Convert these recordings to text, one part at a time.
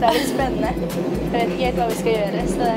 hva vi skal gjøre. Så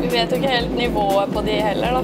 Vi vet jo ikke helt nivået på de heller, da.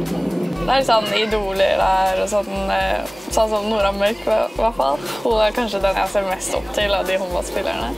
Det er sånn idoler der og sånn, eh, sånn som Nora Mørk i hvert fall. Hun er kanskje den jeg ser mest opp til av de håndballspillerne.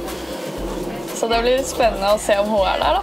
Så det blir litt spennende å se om hun er der, da.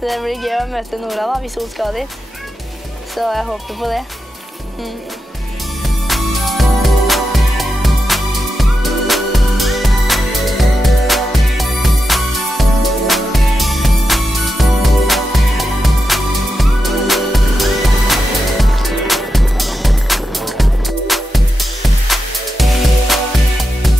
det blir gøy å møte Nora da, hvis hun skal dit. Så jeg håper på det. Så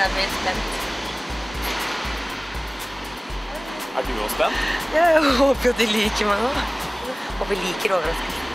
jeg blir spent. Er du også spent? Jeg håper jo de liker meg òg. Håper vi liker overraskelsen.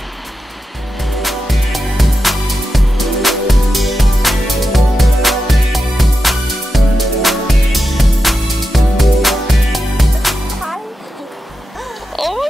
Oh!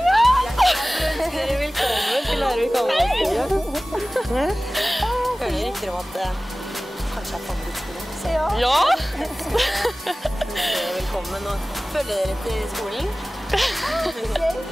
Velkommen til Larvik håndballskole. Hører rykter om at det kanskje er favorittskolen. Ja! Velkommen og følge dere til skolen.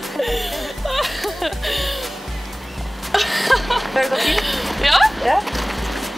Hører dere til? Ja? Ja.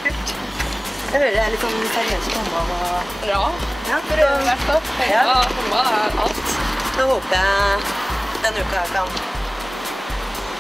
Kult. Jeg hører det er litt sånn seriøs håndball. og- Ja. Ja, Prøver i hvert fall. Ja. Ja, håndball er alt. Da håper jeg denne uka her kan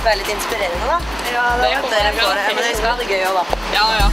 være litt inspirerende, da. Ja, Det dere får det. til. Men dere skal ha det gøy òg, da. Ja, ja.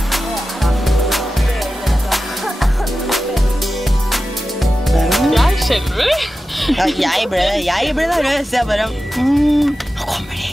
Skjelver. Ja, jeg ble, jeg ble nervøs. Jeg bare mm, Nå kommer de!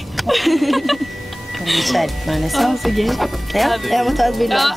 Kan du skjerpe meg, liksom? så gøy. Ja. Jeg må ta et bilde. Ja.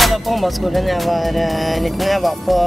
Jeg var på håndballskolen da jeg var uh, liten. Jeg var på,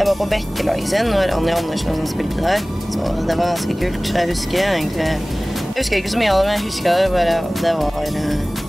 jeg var på Bekkelaget sin når Anja Andersen spilte der. Så det var ganske kult. Jeg husker egentlig Jeg husker ikke så mye av det, men jeg husker det bare Det var, eh,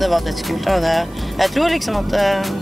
det var dødskult. jeg tror liksom at eh,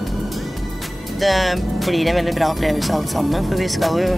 det blir en veldig bra opplevelse alt sammen. For vi skal jo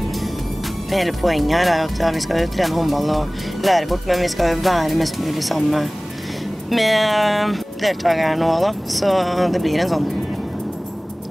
Hele poenget her er jo at ja, vi skal jo trene håndball og lære bort, men vi skal jo være mest mulig sammen med, med deltakerne òg, da. Så det blir en sånn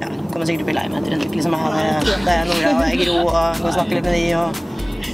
ja, kommer sikkert til å bli lei meg etter en uke. Liksom. Jeg det er Nora og jeg Gro og og snakke litt med de og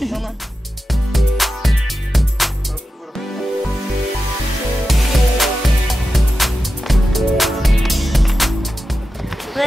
sånn, da.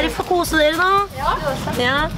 Dere får kose dere, da. Ja.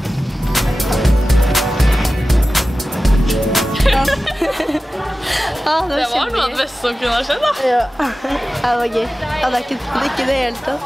Ja, det Det var var noe av det beste som kunne ha skjedd. da. Ja. ja, det var gøy. Ja, det er ikke, det er ikke det hele tatt.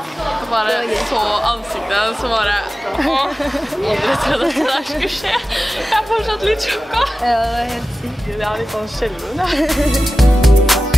Bare så ansiktet hennes og bare Å, aldri trodde at det der skulle skje. Jeg er fortsatt litt sjokka. Ja, det var helt sykt. Jeg er litt sånn skjelven, jeg.